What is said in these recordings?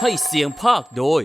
ให้เสียงภาคโดย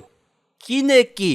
คิเนกิ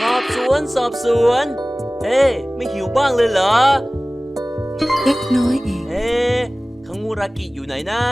สอบสวนสอบสวน เอ๊ะไม่หิวบ้างเลยเหรอ เล็กน้อยเอง เอ๊ะคังมูรากิอยู่ไหนนะ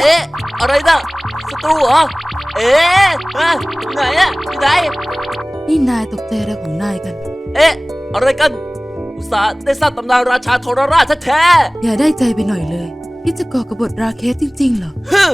เอ๊ะ อะไรนะศัตรูเหรอ เอ๊ะฮะอยู่ไหนอะอยู่ไหน นี่นายตกใจอะไรของนายกัน เอ๊ะ อะไรกัน อุตส่าห์ได้สร้างตำนานราชาโทรราชแท้อย่าได้ใจไปหน่อยเลยที่จะก่อกบฏราเคสจริงๆเหรอ ๆฮึ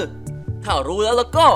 ถ้ารู้แล้วแล้วก็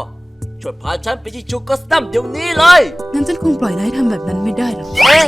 ช่วยพาฉันไปที่ชูกอสตัมเดี๋ยวนี้เลย งั้นฉันคงปล่อยนายทำแบบนั้นไม่ได้หรอก เอ๊ะ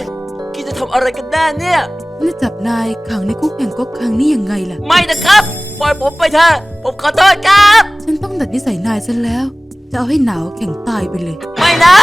คิดจะทำอะไรกันแน่เนี่ย ฉันจะจับนายขังในคุกแห่งก๊กขังนี่ยังไงล่ะ ไม่นะครับ ปล่อยผมไปเถอะผมขอโทษครับ ฉันต้องดัดนิสัยนายซะแล้ว จะเอาให้หนาวแข็งตายไปเลย ไม่นะ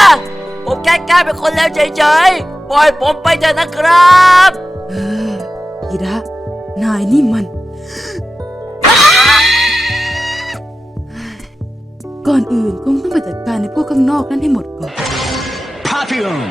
ผมแค่แกล้เป็นคนแล้วเฉยๆ ปล่อยผมไปเถอะนะครับเอออีระนายนี่มัน ก่อนอื่นคงต้องไปจัดการในพวกข้างนอกนั่นให้หมดก่อน Papillon!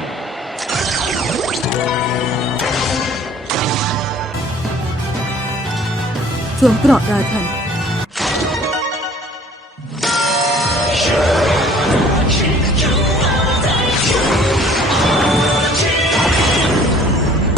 สวมเกราะราชัน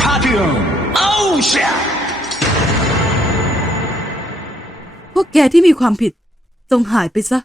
Papillon! Oh, shit! พวกแกที่มีความผิดจงหายไปซะ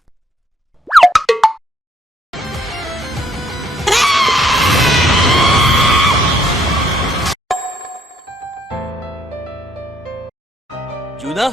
อยู่นะ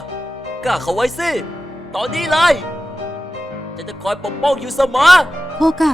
กล้าเขาไว้สิ ตอนนี้เลยจะจะคอยปกป้องอยู่เสมอโคกะ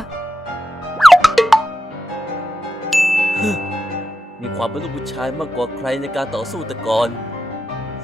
มีความเป็นลูกผู้ชายมากกว่าใครในการต่อสู้แต่ก่อน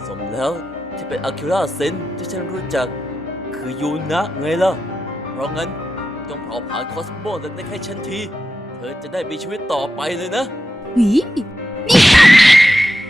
สมแล้วที่เป็นอาคิระเซนที่ฉันรู้จัก คือยูนะไงล่ะ เพราะงั้นจงเผาผลาญคอสโมเล็กๆให้ฉันที เธอจะได้มีชีวิตต่อไปเลยนะหวี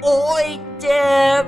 โอ้ยเจ็บ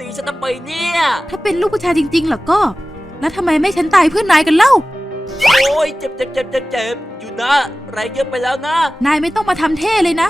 ตีฉันทำไมเนี่ย ถ้าเป็นลูกผู้ชายจริงๆล่ะก็ แล้วทำไมไม่ฉันตายเพื่อนนายกันเล่า โอ้ยเจ็บเจ็บเจ็บเจ็บเจ็บอยู่นะแรงเยอะไปแล้วนะ นายไม่ต้องมาทำเท่เลยนะ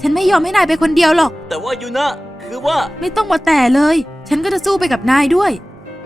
ฉันไม่ยอมให้นายไปคนเดียวหรอก แต่ว่าอยู่นะ คือว่าไม่ต้องมาแต่เลย ฉันก็จะสู้ไปกับนายด้วย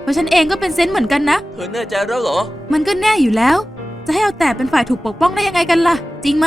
เพราะฉันเองก็เป็นเซนต์เหมือนกันนะ เธอแน่ใจแล้วเหรอ มันก็แน่อยู่แล้ว จะให้เอาแต่เป็นฝ่ายถูกปกป้องได้ยังไงกันล่ะ จริงไหม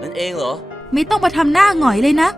นั่นเองเหรอ ไม่ต้องมาทำหน้าหงอยเลยนะ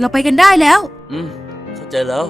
เราไปกันได้แล้ว อืมเข้าใจแล้ว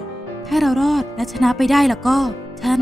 ถ้าเรารอดและชนะไปได้แล้วก็ ฉัน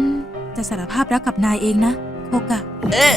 จะสารภาพรักกับนายเองนะโคกะ เอ๊ะ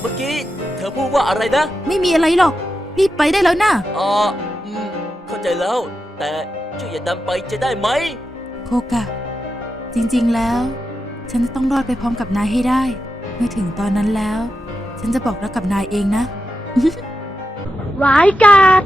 เมื่อกี้เธอพูดว่าอะไรนะ ไม่มีอะไรหรอก รีบไปได้แล้วนะอ๋ออืมเข้าใจแล้ว แต่ช่วยอย่าดำไปจะได้ไหม โคกะ จริงๆแล้ว ฉันจะต้องรอดไปพร้อมกับนายให้ได้ เมื่อถึงตอนนั้นแล้ว ฉันจะบอกรักกับนายเองนะ ร้ายกาจ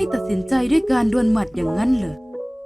ไม่ตัดสินใจด้วยการดวลหมัดอย่างนั้นเหรอ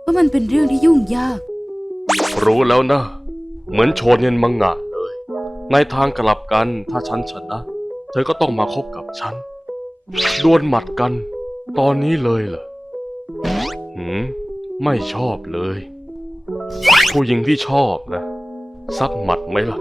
เพราะมันเป็นเรื่องที่ยุ่งยาก รู้แล้วนะ เหมือนโชนเงินมังงะเลย ในทางกลับกันถ้าฉันชนะ เธอก็ต้องมาคบกับฉัน ดวลหมัดกัน ตอนนี้เลยเหรอหืมไม่ชอบเลย ผู้หญิงที่ชอบนะ สักหมัดไหมล่ะ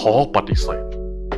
ขอปฏิเสธ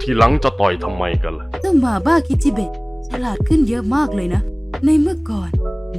ทีหลังจะต่อยทำไมกันล่ะ เจ้าหมาบ้าคิจิเบะ ฉลาดขึ้นเยอะมากเลยนะ ในเมื่อก่อน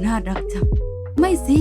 น่ารักจัง ไม่สิ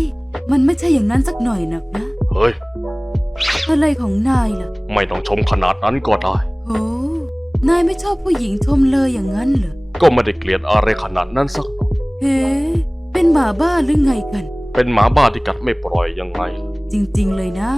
มันไม่ใช่อย่างนั้นสักหน่อยนักนะ เฮ้ย อะไรของนายล่ะ ไม่ต้องชมขนาดนั้นก็ได้ โอ้นายไม่ชอบผู้หญิงชมเลยอย่างนั้นเหรอ ก็ไม่ได้เกลียดอะไรขนาดนั้นสักหน่อยเฮ้เป็นหมาบ้าหรือไงกัน เป็นหมาบ้าที่กัดไม่ปล่อยยังไงล่ะจริงๆเลยนะ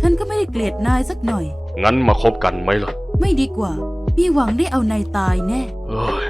ฉันก็ไม่ได้เกลียดนายสักหน่อย งั้นมาคบกันไหมล่ะ ไม่ดีกว่า พี่หวังได้เอานายตายแน่เอ้ย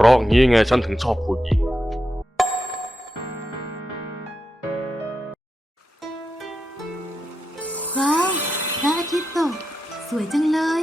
เพราะงี้ไงฉันถึงชอบผู้หญิง ว้าวพระอาทิตย์ตก สวยจังเลย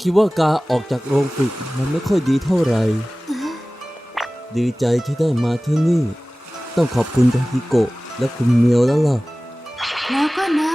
คิดว่าการออกจากโรงฝึกมันไม่ค่อยดีเท่าไหร่ดีใจที่ได้มาที่นี่ ต้องขอบคุณยาฮิโกะและคุณเมียวแล้วล่ะ แล้วก็นะ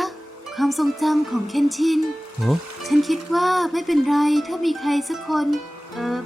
ความทรงจำของเคนชิน ฮะ ฉันคิดว่าไม่เป็นไรถ้ามีใครสักคน เออ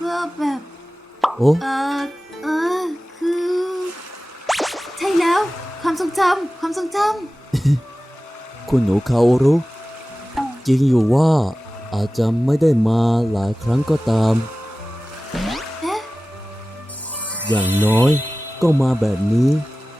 ก็แบบโอ้เออเออคือ ใช่แล้ว ความทรงจำความทรงจคุณหนูคาโอรุจริงอยู่ว่าอาจจะไม่ได้มาหลายครั้งก็ตามำเอ๊ะอย่างน้อยก็มาแบบนี้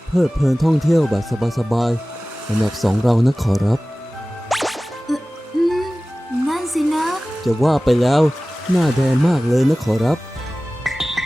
เพลิดเพลินท่องเที่ยวแบบสบายๆสำหรับสองเรานะขอรับ อืม นั่นสินะ จะว่าไปแล้ว หน้าแดงมากเลยนะขอรับ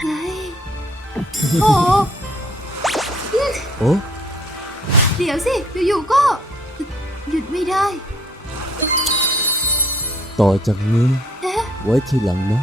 เฮ้ยโอ้โอ้เดี๋ยวสิ อยู่ๆก็ หยุดไม่ได้ ต่อจากนี้ เอ๊ะ ไว้ทีหลังนะ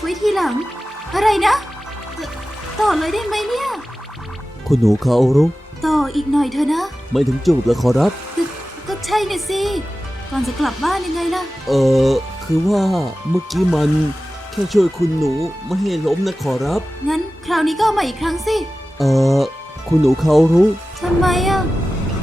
ไว้ทีหลัง อะไรนะตต่อเลยได้ไหมเนี่ย คุณหนูคาโอรุต่ออีกหน่อยเถอะนะ ไม่ถึงจูบแล้วขอรับ ก็ก็ใช่น่ะสิ ก่อนจะกลับบ้านยังไงล่ะ เออ คือว่าเมื่อกี้มันแค่ช่วยคุณหนูไม่ให้ล้มนะขอรับ งั้นคราวนี้ก็เอามาอีกครั้งสิ เออคุณหนูคาโอรุทำไมอะ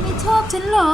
ไม่ชอบฉันเหรอ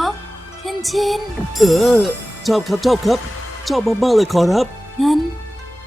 เคนชิน เออ ชอบครับชอบครับ ชอบมากๆเลยขอรับงั้น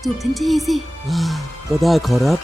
จูบทันทีสิก็ได้ขอรับ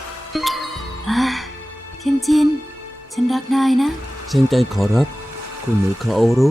อ่าเคนชิน ฉันรักนายนะ เช่นกันขอรับ คุณหนูคาโอรุ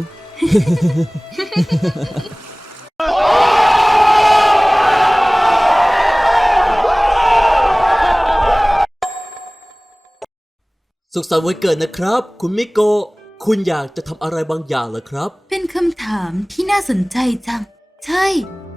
สุขสันต์วันเกิดนะครับ คุณมิโกะคุณอยากจะทำอะไรบางอย่างเหรอครับ เป็นคำถามที่น่าสนใจจัง ใช่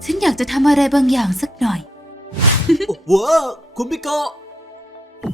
ฉันอยากจะทำอะไรบางอย่างสักหน่อย ว้าคุณมิโกะ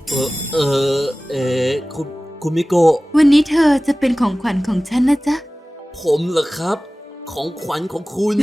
เออเออเออคุณคุณมิโกะวันนี้เธอจะเป็นของขวัญของฉันนะจ๊ะ ผมเหรอครับ ของขวัญของคุณ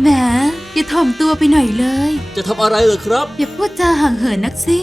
แหมอย่าถ่อมตัวไปหน่อยเลย จะทำอะไรเหรอครับ อย่าพูดจาห่างเหินนักสิ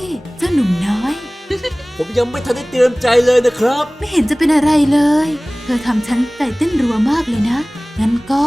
ผมยังไม่ทันได้เตรียมใจเลยนะครับ ไม่เห็นจะเป็นอะไรเลย เธอทำฉันใจเต้นรัวมากเลยนะ งั้นก็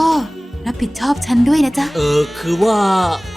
รับผิดชอบฉันด้วยนะจ๊ะ เออคือว่า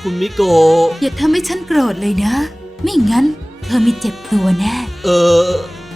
คุณมิโกะอย่าทำให้ฉันโกรธเลยนะ ไม่งั้น เธอมีเจ็บตัวแน่ เออ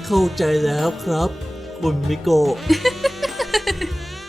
เข้าใจแล้วครับ คุณมิโกะ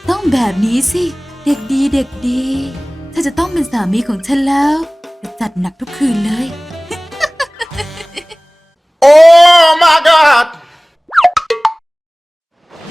ต้องแบบนี้สิ เด็กดีเด็กดีถ้าจะต้องเป็นสามีของฉันแล้วจะจัดหนักทุกคืนเลย Oh my god!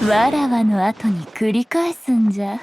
わらわの後に繰り返すんじゃ。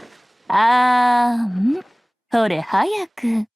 あーんほれ早く。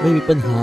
ไม่มีปัญหา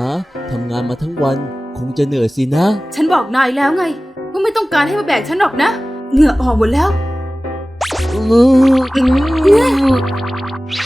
ทำงานมาทั้งวัน คงจะเหนื่อยสินะ ฉันบอกนายแล้วไง ว่าไม่ต้องการให้มาแบกฉันหรอกนะ เหงื่อออกหมดแล้ว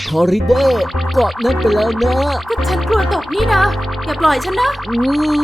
คอริเดอร์กอดนั่นไปแล้วนะ ก็ฉันกลัวตกนี่นะ อย่าปล่อยฉันนะ อื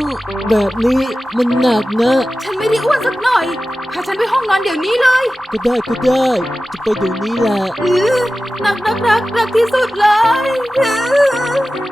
มแบบนี้มันหนักนะ ฉันไม่ได้อ้วนสักหน่อย พาฉันไปห้องนอนเดี๋ยวนี้เลยก็ได้ก็ได้ จะไปเดี๋ยวนี้แหละ อือหนักนักรักรักที่สุดเลยอื้อ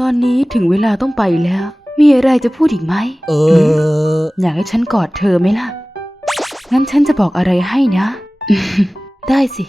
ตอนนี้ถึงเวลาต้องไปแล้ว มีอะไรจะพูดอีกไหม เออ อยากให้ฉันกอดเธอไหมล่ะ งั้นฉันจะบอกอะไรให้นะ ได้สิ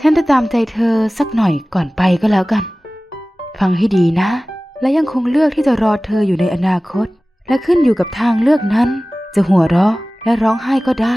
ฉันจะตามใจเธอสักหน่อยก่อนไปก็แล้วกัน ฟังให้ดีนะ และยังคงเลือกที่จะรอเธออยู่ในอนาคต และขึ้นอยู่กับทางเลือกนั้น จะหัวเราะและร้องไห้ก็ได้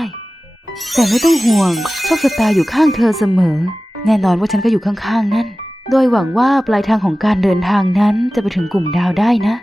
แต่ไม่ต้องห่วงโชคชะตาอยู่ข้างเธอเสมอ แน่นอนว่าฉันก็อยู่ข้างๆนั่น โดยหวังว่าปลายทางของการเดินทางนั้นจะไปถึงกลุ่มดาวได้นะ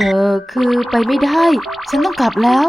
เออคือไปไม่ได้ ฉันต้องกลับแล้ว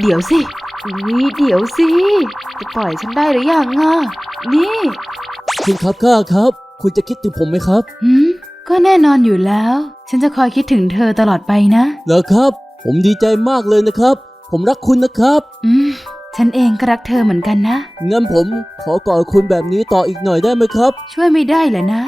เดี๋ยวสิอุ้ยเดี๋ยวสิจะปล่อยฉันได้หรือยังอะนี่ คุณครับข้าครับ คุณจะคิดถึงผมไหมครับหืมก็แน่นอนอยู่แล้ว ฉันจะคอยคิดถึงเธอตลอดไปนะ เหรอครับ ผมดีใจมากเลยนะครับ ผมรักคุณนะครับ อืมฉันเองก็รักเธอเหมือนกันนะ งั้นผมขอกอดคุณแบบนี้ต่ออีกหน่อยได้ไหมครับ ช่วยไม่ได้แหละนะ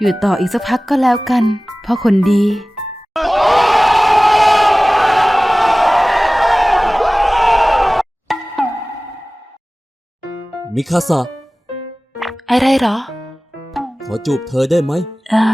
อยู่ต่ออีกสักพักก็แล้วกัน เพราะคนดี มิคาสะอะไรเหรอ ขอจูบเธอได้ไหมอ่า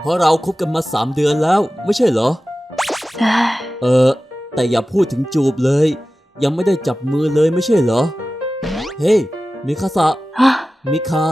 เพราะเราคบกันมาสามเดือนแล้ว ไม่ใช่เหรออ่าเออ แต่อย่าพูดถึงจูบเลย ยังไม่ได้จับมือเลยไม่ใช่เหรอ เฮ้ยมิคาสะฮะมิคา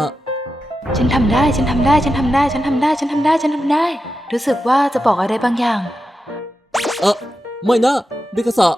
ฉันทำได้ ฉันทำได้ ฉันทำได้ ฉันทำได้ ฉันทำได้ ฉันทำได้ รู้สึกว่าจะบอกอะไรบางอย่าง เออไม่นะมิคาสะ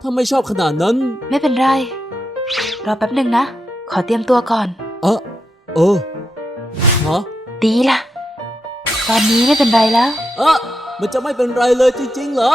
ถ้าไม่ชอบขนาดนั้น ไม่เป็นไร รอแป๊บหนึ่งนะ ขอเตรียมตัวก่อน เออเออฮะดีล่ะ ตอนนี้ไม่เป็นไรแล้ว เอะมันจะไม่เป็นไรเลยจริงๆเหรอ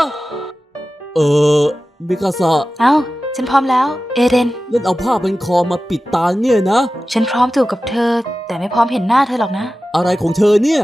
เออมิคาสะเอ้า ฉันพร้อมแล้ว เอเดนเล่นเอาผ้าเป็นคอมาปิดตาเนี่ยนะ ฉันพร้อมจูบกับเธอ แต่ไม่พร้อมเห็นหน้าเธอหรอกนะ อะไรของเธอเนี่ย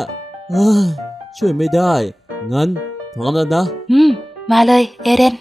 เฮ้ยช่วยไม่ได้ งั้นพร้อมแล้วนะ อืม มาเลย เอเดน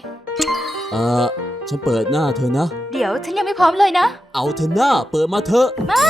เออ ฉันเปิดหน้าเธอนะ เดี๋ยวฉันยังไม่พร้อมเลยนะ เอาเธอหน้าเปิดมาเถอะ ไม่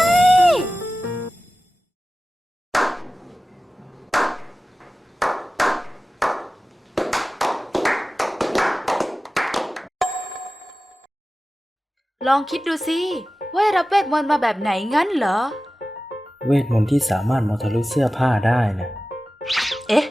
ลองคิดดูสิว่ารับเวทมนต์มาแบบไหนงั้นเหรอ เวทมนต์ที่สามารถมองทะลุเสื้อผ้าได้นะ เอ๊ะ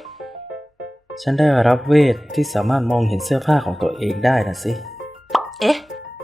ฉันได้รับเวทที่สามารถมองเห็นเสื้อผ้าของตัวเองได้นะสิเอ๊ะ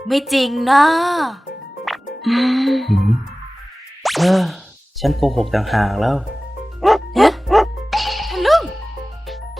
ไม่จริงนะอืมหืมเออฉันโกหกต่างหากแล้วเอ๊ะทะลึ่ง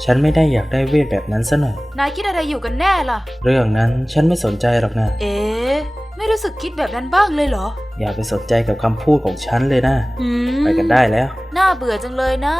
ฉันไม่ได้อยากได้เวทแบบนั้นซะหน่อย นายคิดอะไรอยู่กันแน่ล่ะ เรื่องนั้นฉันไม่สนใจหรอกนะ เอ๊ะ ไม่รู้สึกคิดแบบนั้นบ้างเลยเหรอ อย่าไปสนใจกับคำพูดของฉันเลยนะอืมไปกันได้แล้ว น่าเบื่อจังเลยนะ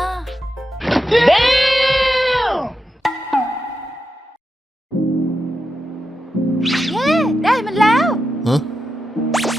เย้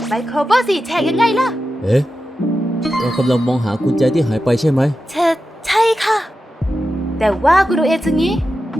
ไปโคเวอร์สี่แฉกยังไงล่ะ เอ๊ะ เรากำลังมองหากุญแจที่หายไปใช่ไหมเชใช่ค่ะ แต่ว่าคุณโอเอซึงิ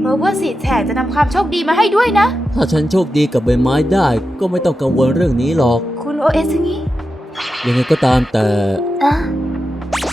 โคเวอร์สี่แฉกจะนำความโชคดีมาให้ด้วยนะ ถ้าฉันโชคดีกับใบไม้ได้ ก็ไม่ต้องกังวลเรื่องนี้หรอก คุณโอเอซึงิยังไงก็ตามแต่อะ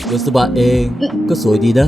โยสบะเองก็สวยดีนะ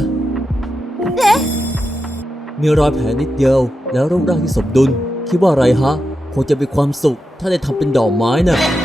มีรอยแผลนิดเดียว แล้วรูปร่างที่สมดุล คิดว่าอะไรฮะ คงจะมีความสุข ถ้าได้ทำเป็นดอกไม้น่ะเอ๊ะด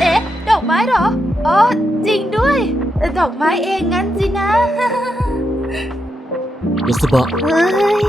อก ไม้เหรอ อ๋อ จริงด้วย แต่ดอกไม้เองงั้นสินะ โยสบะเฮ้ย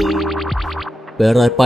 เป็นอะไรไป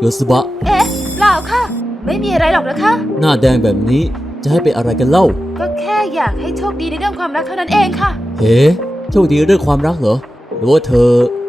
โยสบะ เอ๊ะ เปล่าค่ะ ไม่มีอะไรหรอกนะคะ หน้าแดงแบบนี้จะให้เป็นอะไรกันเล่า ก็แค่อยากให้โชคดีในเรื่องความรักเท่านั้นเองค่ะ เฮ้โชคดีเรื่องความรักเหรอ หรือว่าเธอ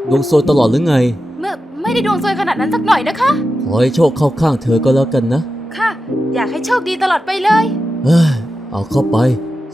ดวงโซนตลอดหรือไง เมื่อไม่ได้ดวงซวยขนาดนั้นสักหน่อยนะคะ ขอให้โชคเข้าข้างเธอก็แล้วกันนะ ค่ะ อยากให้โชคดีตลอดไปเลยเฮ้ย เอาเข้าไป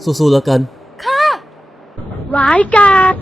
สู้ๆแล้วกันร้ายกาจ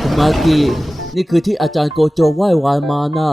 คุณมากินี่คือที่อาจารย์โกโจไหว้วานมาน่ะ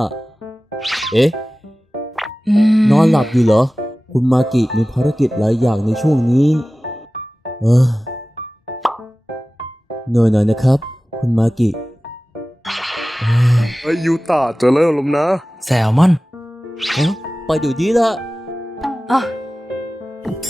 เอ๊ะ นอนหลับอยู่เหรอ คุณมากิมีภารกิจหลายอย่างในช่วงนี้ เออเหนื่อยหน่อยนะครับ คุณมากิเอ้ย ไอยูตาจะเริ่มลมนะ แซลมอนเอ้าไปเดี๋ยวนี้ละอะ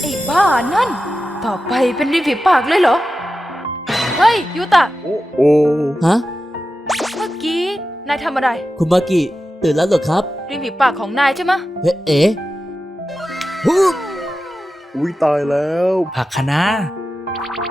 ไอ้บ้านั่น ต่อไปเป็นริมฝีปากเลยเหรอ เฮ้ยยูตะ โอ้โอ้ฮะ เมื่อกี้ นายทำอะไร คุณมากิตื่นแล้วเหรอครับ ริมฝีปากของนายใช่ไหมะเฮ้เอ๋ฮู้อุ้ยตายแล้ว ผักคะน้า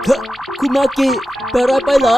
เฮ้คุณมากิเป็นอะไรไปเหรอ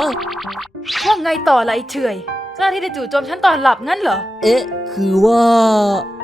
ว่าไงต่อละไอ้เฉอย กล้าที่จะจู่โจมฉันตอนหลับงั้นเหรอ เอ๊ะ คือว่า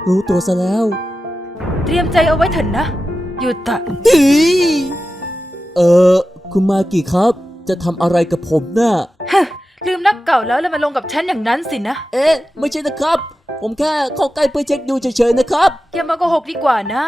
รู้ตัวซะแล้ว เตรียมใจเอาไว้เถอะนะยูตะอีเออคุณมากิครับ จะทำอะไรกับผมน่ะลืมนักเก่าแล้วแล้วมาลงกับฉันอย่างนั้นสินะเอ๊ะ ไม่ใช่นะครับ ผมแค่เข้าใกล้เพื่อเช็คดูเฉยๆนะครับ อย่ามาโกหกดีกว่านะ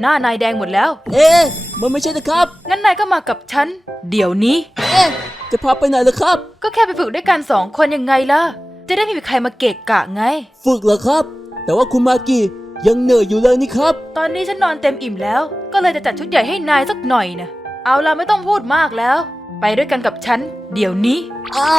หน้านายแดงหมดแล้ว เอ๊ะ มันไม่ใช่นะครับ งั้นนายก็มากับฉัน เดี๋ยวนี้ เอ๊ะ จะพาไปไหนล่ะครับ ก็แค่ไปฝึกด้วยกันสองคนยังไงล่ะ จะได้ไม่มีใครมาเกะกะไง ฝึกเหรอครับ แต่ว่าคุณมากิยังเหนื่อยอยู่เลยนี่ครับ ตอนนี้ฉันนอนเต็มอิ่มแล้ว ก็เลยจะจัดชุดใหญ่ให้นายสักหน่อยนะเอาล่ะไม่ต้องพูดมากแล้ว ไปด้วยกันกับฉัน เดี๋ยวนี้ อ่า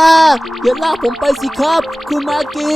อย่าลากผมไปสิครับ คุณมากิ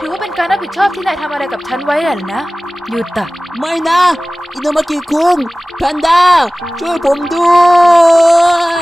ถือว่าเป็นการรับผิดชอบที่นายทำอะไรกับฉันไว้แหละนะยูตะ ไม่นะ อินโนมากิคุงแพนด้าช่วยผมด้ว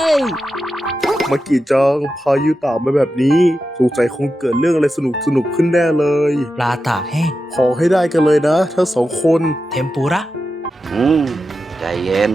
ย มากี่จังพายุตามาแบบนี้ สงสัยคงเกิดเรื่องอะไรสนุกสนุกๆขึ้นแน่เลย ปลาตากแห้งขอให้ได้กันเลยนะทั้งสองคน เทมปุระ อืม ใจเย็น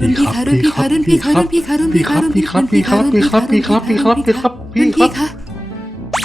รุ่นพี่คะรุ่นพี่คะรุ่นพี่คะรุ่นพี่คะรุ่นพี่คะรุ่นพี่คะรุ่นพี่คะรุ่นพี่คะรุ่นพี่คะรุ่นพี่คะรุ่นพี่คะรุ่นพี่คะ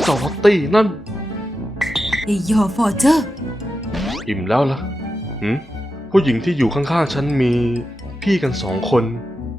เจ้าลอตตี้นั่น ไอ้ยอฟอร์เจอร์ อิ่มแล้วล่ะหืมผู้หญิงที่อยู่ข้างๆฉันมี พี่กันสองคน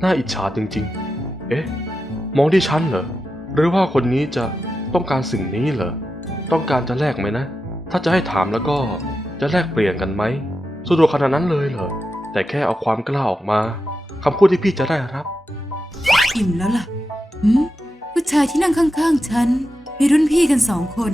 น่าอิจฉาจริงๆ เอ๊ะ มองที่ฉันเหรอ หรือว่าคนนี้จะต้องการสิ่งนี้เหรอ ต้องการจะแลกไหมนะ ถ้าจะให้ถามแล้วก็จะแลกเปลี่ยนกันไหมสะดวกขนาดนั้นเลยเหรอ แต่แค่เอาความกล้าออกมาคำพูดที่พี่จะได้รับ อิ่มแล้วล่ะหืมผู้ชายที่นั่งข้างๆฉันมีรุ่นพี่กันสองคน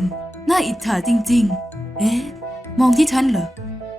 น่าอิจฉาจริง ๆ เอ๊ะ มองที่ฉันเหรอ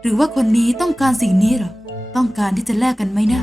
หรือว่าคนนี้ต้องการสิ่งนี้เหรอ ต้องการที่จะแลกกันไหมนะ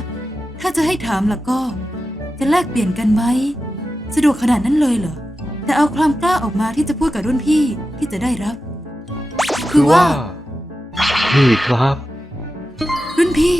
ถ้าจะให้ถามล่ะก็ จะแลกเปลี่ยนกันไหม สะดวกขนาดนั้นเลยเหรอ แต่เอาความกล้าออกมาที่จะพูดกับรุ่นพี่ที่จะได้รับ คือว่า พี่ครับ รุ่นพี่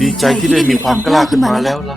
ดีใจที่ได้มีความกล้าขึ้นมาแล้วล่ะ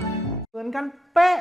เหมือนกันเป๊ะ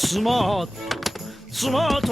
スマートスマート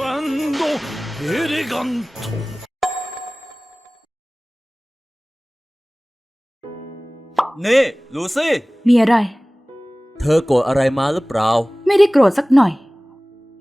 エレガント นี่ ลูซี่ มีอะไร เธอโกรธอะไรมาหรือเปล่า ไม่ได้โกรธสักหน่อย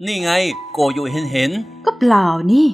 นี่ไง โกรธอยู่เห็นเห็น ก็เปล่านี่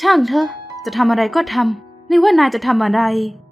ช่างเธอะจะทำอะไรก็ทำไม่ว่านายจะทำอะไร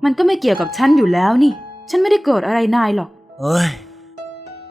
มันก็ไม่เกี่ยวกับฉันอยู่แล้วนี่ ฉันไม่ได้โกรธอะไรนายหรอกๆเฮ้ย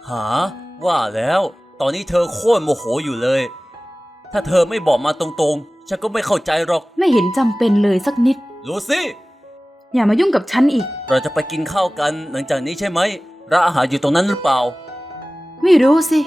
หา ว่าแล้ว ตอนนี้เธอโคตรโมโหอยู่เลย ถ้าเธอไม่บอกมาตรงๆ ฉันก็ไม่เข้าใจหรอก ไม่เห็นจำเป็นเลยสักนิดลูซี่อย่ามายุ่งกับฉันอีก เราจะไปกินข้าวกันหลังจากนี้ใช่ไหม ร้านอาหารอยู่ตรงนั้นหรือเปล่าไม่รู้สิ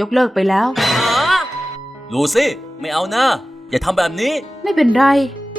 ยกเลิกไปแล้วลูซี่ไม่เอานะ อย่าทำแบบนี้ ไม่เป็นไร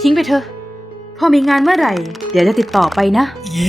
ทิ้งไปเถอะ พอมีงานเมื่อไหร่ เดี๋ยวจะติดต่อไปนะ อี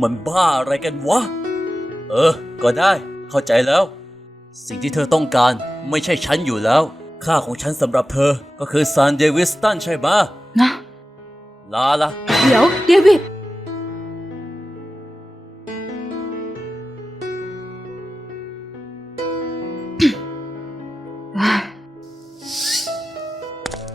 มันบ้าอะไรกันวะ เออ ก็ได้ เข้าใจแล้ว สิ่งที่เธอต้องการไม่ใช่ฉันอยู่แล้ว ค่าของฉันสำหรับเธอ ก็คือซานเดวิสตันใช่ไหมนะ ลาละ เดี๋ยวเดวิด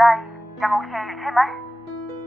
ออะไร ยังโอเคอยู่ใช่ไหม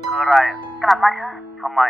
คืออะไรกลับมาเถอะทำไม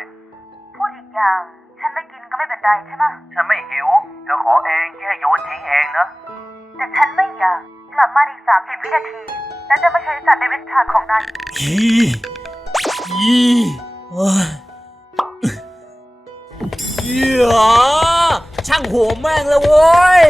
พูดอีกอย่าง ฉันไม่กินก็ไม่เป็นไรใช่ไหมฉันไม่หิว เธอขอเองแค่โยนทิ้งเองนะ แต่ฉันไม่อยาก กลับมาอีกสามสิบวินาที แล้วจะไม่ใช้สัตว์ในเวทชาของนายอีอีโอ้ยเหี้ยช่างหัวแม่งเลยโว้ย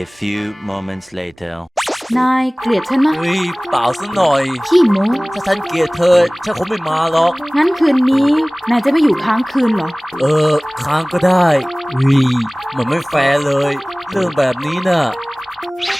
A few moments later. นายเกลียดฉันมะเฮ้ยเปล่าซะหน่อย ขี้โม้ถ้าฉันเกลียดเธอฉันคงไม่มาหรอก งั้นคืนนี้ นายจะไม่อยู่ค้างคืนเหรอ เออ ค้างก็ได้วีมันไม่แฟร์เลย เรื่องแบบนี้น่ะ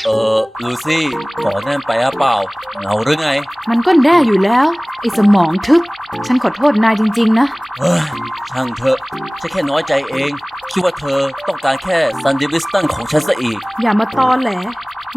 เออลูซี่ก่อนแน่นไปอะเปล่าเหงาหรือไง มันก็แน่อยู่แล้ว ไอ้สมองทึบ ฉันขอโทษนายจริง ๆ นะ เฮ้ยช่างเถอะฉันแค่น้อยใจเอง คิดว่าเธอต้องการแค่ซันดิวิสตันของฉันซะอีก อย่ามาตอแหล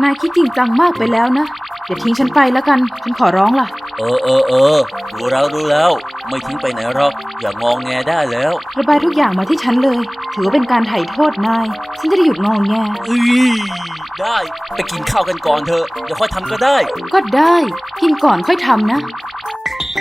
นายคิดจริงจังมากไปแล้วนะ อย่าทิ้งฉันไปแล้วกัน ฉันขอร้องล่ะ เออเออเออดูแล้วดูแล้ว ไม่ทิ้งไปไหนหรอก อย่างงองแงได้แล้ว ระบายทุกอย่างมาที่ฉันเลย ถือว่าเป็นการไถ่โทษนาย ฉันจะได้หยุดงองแงอุ้ยได้ ไปกินข้าวกันก่อนเถอะเดี๋ยวค่อยทำก็ได้ ก็ได้ กินก่อนค่อยทำนะ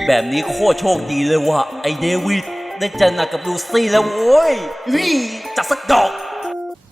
แบบนี้โคตรโชคดีเลยว่ะไอเดวิดได้เจอหนักกับลูซี่แล้วโว้ยวิ่จัดสักดอก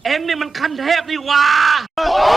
เอ็งนี่มันขั้นเทพนี่หว่าโอ้